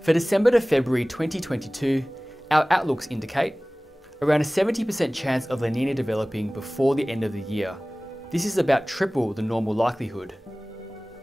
For December to February 2022, our outlooks indicate around a 70% chance of La Nina developing before the end of the year. This is about triple the normal likelihood.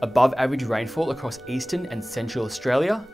Above average rainfall across eastern and central Australia,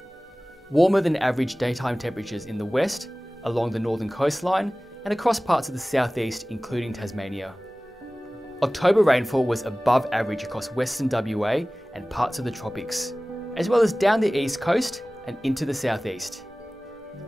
warmer than average daytime temperatures in the west, along the northern coastline, and across parts of the southeast, including Tasmania. October rainfall was above average across western WA and parts of the tropics, as well as down the east coast and into the southeast.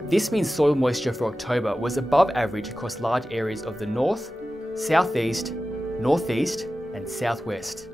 This means soil moisture for October was above average across large areas of the north, southeast, northeast, and southwest.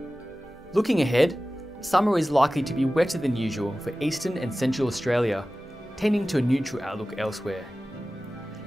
Looking ahead, summer is likely to be wetter than usual for eastern and central Australia, tending to a neutral outlook elsewhere.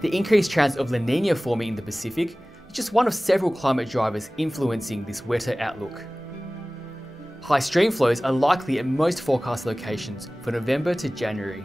The increased chance of La Nina forming in the Pacific is just one of several climate drivers influencing this wetter outlook. High stream flows are likely at most forecast locations for November to January.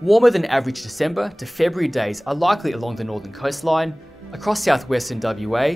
Warmer than average December to February days are likely along the northern coastline, across southwestern WA,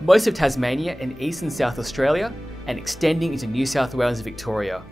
most of Tasmania and eastern South Australia, and extending into New South Wales and Victoria.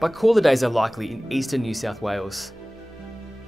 But cooler days are likely in eastern New South Wales.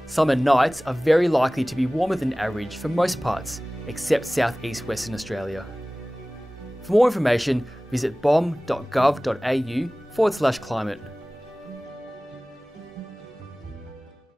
Summer nights are very likely to be warmer than average for most parts, except southeast Western Australia. For more information, visit bom.gov.au forward slash climate.